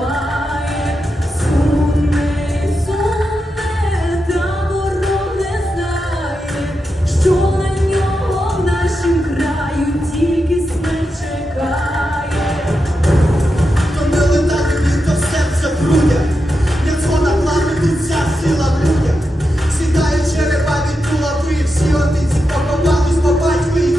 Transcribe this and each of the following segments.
Wow.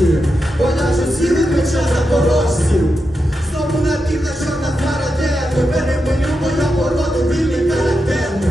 запорожці, вона сіли печа пече запорожців. Знову на набігла чорна хмара де беремо любою породу, вільний характерний.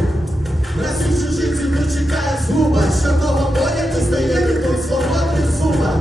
Нас і чужих землю чекає згуба, з чорного моря дістає віком свободний зуба.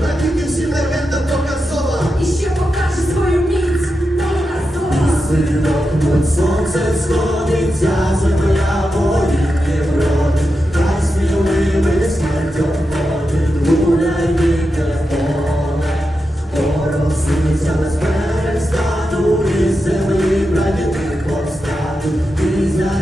Навіки всім легенда показова. І ще покаже свою міць, та й на слова. Синок, сонце сходить, ця земля.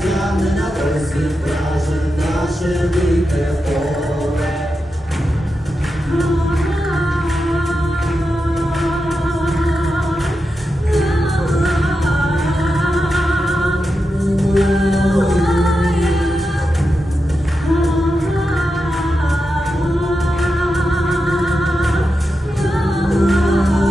drown in others. We flash and flash be.